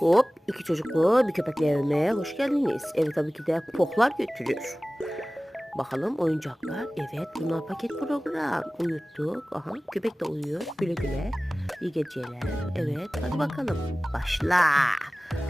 Hop iki çocuklu bir köpekli evime hoş geldiniz. Evi tabii ki de pohlar götürüyor. Bakalım oyuncaklar. Evet bunlar paket program. Uyuttuk. Aha köpek de uyuyor. Güle güle. İyi geceler. Evet hadi bakalım. Başla.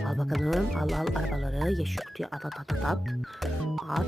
Al bakalım. Al al arabaları. Yeşil kutuya at at at at at. At.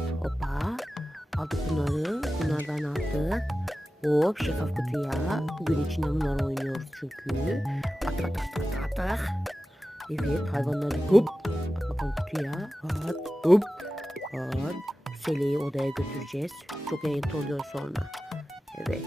Aldık bunları. Bunlardan attık. Hop şeffaf kutuya. Gün içinde bunlar oynuyoruz çünkü. At at at at at. Evet hayvanları hop. At bakalım kutuya. At hop. At. Seleyi odaya götüreceğiz. Çok eğlenti oluyor sonra. Evet.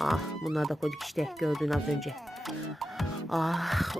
Ah bunlar da koyduk işte gördün az önce. Ah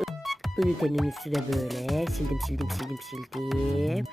ünitenin üstü de böyle. Sildim sildim sildim sildim.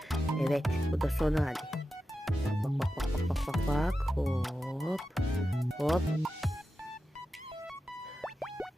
Evet bu da son hali. Bak bak bak bak bak bak bak. Hop. Hop.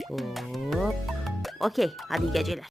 Hop. Okey hadi geceler.